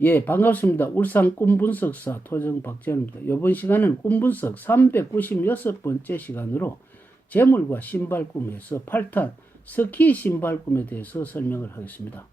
예, 반갑습니다. 울산 꿈분석사 토정 박재현입니다. 이번 시간은 꿈분석 396번째 시간으로 재물과 신발 꿈에서 8탄 스키 신발 꿈에 대해서 설명을 하겠습니다.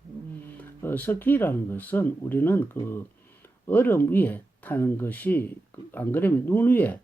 어, 스키라는 것은 우리는 그 얼음 위에 타는 것이 그안 그러면 눈 위에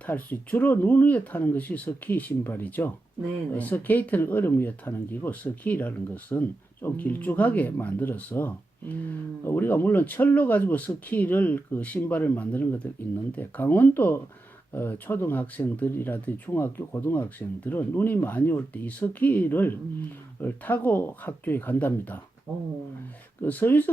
탈수 주로 눈 위에 타는 것이 스키 신발이죠. 네, 어, 네. 스케이트는 얼음 위에 타는 기고 스키라는 것은 좀 길쭉하게 만들어서 음, 어, 우리가 물론 철로 가지고 스키를 그 신발을 만드는 것들 있는데 강원도 어, 초등학생들이라든지 중학교 고등학생들은 눈이 많이 올 때 이 스키를 음. 어, 타고 학교에 간답니다. 오, 그 서비스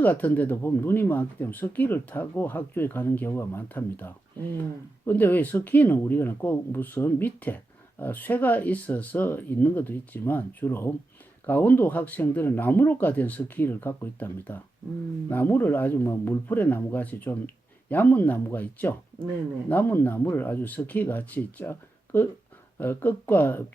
같은 데도 보면 눈이 많기 때문에 스키를 타고 학교에 가는 경우가 많답니다. 음, 근데 왜 스키는 우리가 꼭 무슨 밑에 어, 쇠가 있어서 있는 것도 있지만 주로 강원도 학생들은 나무로가 된 스키를 갖고 있답니다. 음, 나무를 아주 뭐 물풀의 나무 같이 좀 얇은 나무가 있죠. 네, 네. 남은 나무를 아주 스키 같이 쫙 끝, 어, 끝과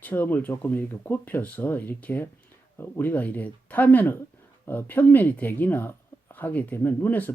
처음을 조금 이렇게 굽혀서 이렇게 어, 우리가 이래 타면은 어, 평면이 되기나 하게 되면 눈에서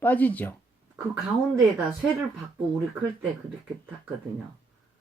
빠지죠. 그 가운데에다 쇠를 받고 우리 클 때 그렇게 탔거든요.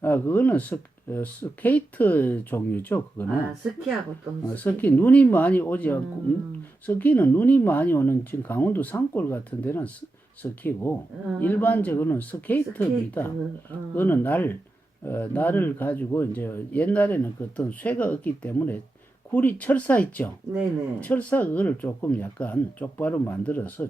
아 그거는 스, 어, 스케이트 종류죠. 그거는 아, 스키하고 또 어, 스키 눈이 많이 오지 않고 음, 스키는 눈이 많이 오는 지금 강원도 산골 같은 데는 스, 스키고 음, 일반적으로는 스케이트입니다. 스케이트, 어, 그거는 날, 어, 날을 가지고 이제 옛날에는 그 어떤 쇠가 없기 때문에 구리 철사 있죠. 네, 네. 철사 그거를 조금 약간 쪽바로 만들어서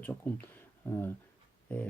조금 어, 예,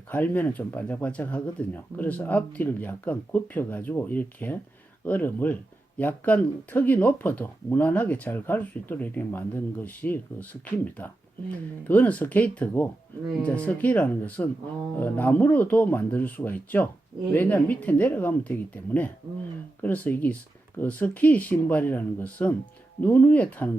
갈면은 좀 반짝반짝 하거든요. 그래서 앞뒤를 약간 굽혀 가지고 이렇게 얼음을 약간 턱이 높아도 무난하게 잘 갈 수 있도록 이렇게 만드는 것이 그 스키입니다. 네, 네. 그거는 스케이트고 네. 이제 스키라는 것은 어, 어, 나무로도 만들 수가 있죠. 예, 왜냐하면 예. 밑에 내려가면 되기 때문에 음, 그래서 이게 스- 그 스키 신발이라는 것은 눈 위에 타는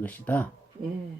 것이다. 예,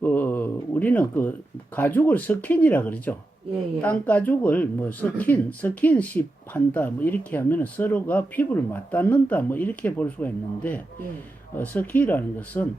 그 우리는 그 가죽을 스킨이라 그러죠. 예, 예. 땅 가죽을 뭐 스킨, 스킨십 한다 뭐 이렇게 하면 서로가 피부를 맞닿는다 뭐 이렇게 볼 수가 있는데 예, 어, 스키라는 것은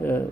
어,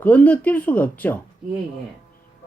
건너뛸 수가 없죠. 예, 예.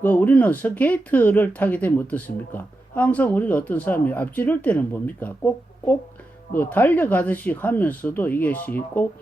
그 우리는 스케이트를 타게 되면 어떻습니까? 항상 우리가 어떤 사람이 앞지를 때는 뭡니까? 꼭, 꼭, 뭐, 달려가듯이 하면서도 이것이 꼭,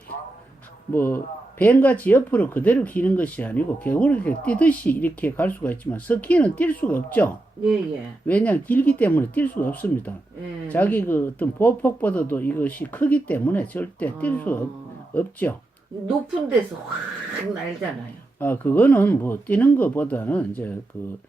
뭐, 뱀같이 옆으로 그대로 기는 것이 아니고, 개구리 이렇게 뛰듯이 이렇게 갈 수가 있지만, 스키는 뛸 수가 없죠. 예, 예. 왜냐하면 길기 때문에 뛸 수가 없습니다. 예. 자기 그 어떤 보폭보다도 이것이 크기 때문에 절대 뛸 수가 없, 어, 없 죠. 높은 데서 확 날잖아요. 아, 그거는 뭐 뛰는 것보다는 이제 그,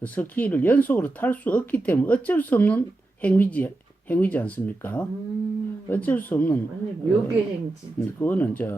그 스키를 연속으로 탈 수 없기 때문에 어쩔 수 없는 행위지, 행위지 않습니까? 음, 어쩔 수 없는, 묘계 행진. 음, 그거는 이제,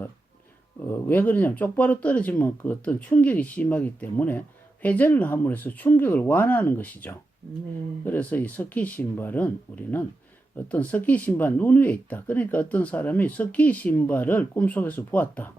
어, 왜 그러냐면 쪽바로 떨어지면 그 어떤 충격이 심하기 때문에 회전을 함으로 해서 충격을 완화하는 것이죠. 네. 그래서 이 스키 신발은 우리는 어떤 스키 신발 눈 위에 있다. 그러니까 어떤 사람이 스키 신발을 꿈속에서 보았다.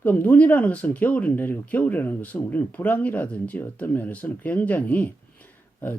그럼 눈이라는 것은 겨울에 내리고 겨울이라는 것은 우리는 불황이라든지 어떤 면에서는 굉장히 어,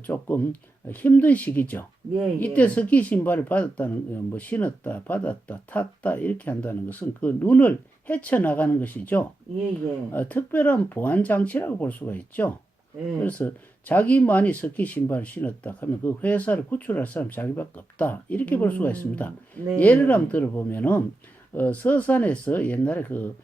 조금 힘든 시기죠. 예, 예. 이때 스키 신발을 받았다는 어, 뭐 신었다, 받았다, 탔다 이렇게 한다는 것은 그 눈을 헤쳐 나가는 것이죠. 예, 예. 어, 특별한 보안 장치라고 볼 수가 있죠. 예. 그래서 자기만이 스키 신발을 신었다 하면 그 회사를 구출할 사람 자기밖에 없다 이렇게 볼 수가 있습니다. 네. 예를 한번 들어보면은 어, 서산에서 옛날에 그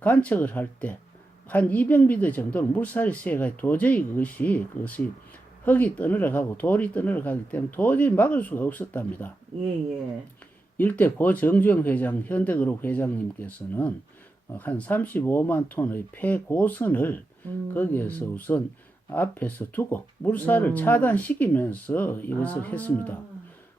관측을 할 때 한 200m 정도는 물살이 세가 도저히 그것이 그것이 흙이 떠내려 가고 돌이 떠내려 가기 때문에 도저히 막을 수가 없었답니다. 예, 예. 일대 고 정주영 회장 현대그룹 회장님께서는 어, 한 35만 톤의 폐고선을 음. 거기에서 우선 앞에서 두고 물살을 음. 차단시키면서 이것을 아. 했습니다.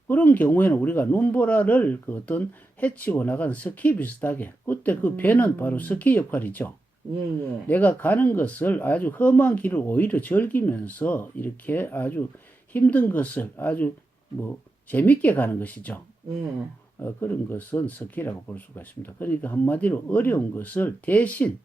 그런 경우에는 우리가 눈보라를 그 어떤 해치고 나가는 스키 비슷하게 그때 그 배는 바로 스키 역할이죠. 예, 예. 내가 가는 것을 아주 험한 길을 오히려 즐기면서 이렇게 아주 힘든 것을 아주 뭐 재밌게 가는 것이죠. 예. 어, 그런 것은 스키라고 볼 수가 있습니다. 그러니까 한마디로 어려운 것을 대신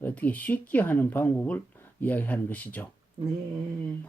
어떻게 쉽게 하는 방법을 이야기하는 것이죠. 네.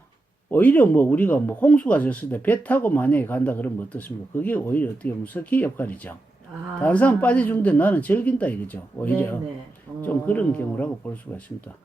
오히려 뭐 우리가 뭐 홍수가 졌을 때 배 타고 만약에 간다 그러면 어떻습니까? 그게 오히려 어떻게 보면 스키 역할이죠. 아. 다른 사람 빠져주는데 나는 즐긴다 이거죠. 오히려 네, 네. 좀 그런 어. 경우라고 볼 수가 있습니다.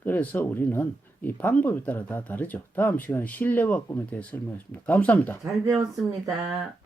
그래서 우리는 이 방법에 따라 다 다르죠. 다음 시간에 실내화 꿈에 대해 설명하겠습니다. 감사합니다. 잘 배웠습니다.